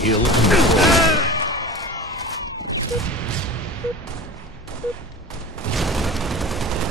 he'll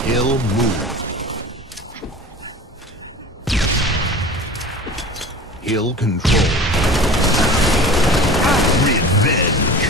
Ill moved. Ill control. Revenge.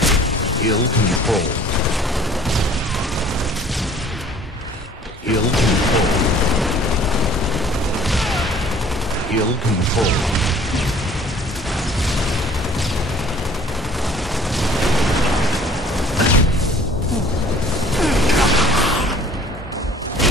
Ill control. Ill control. Ill control.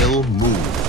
will move.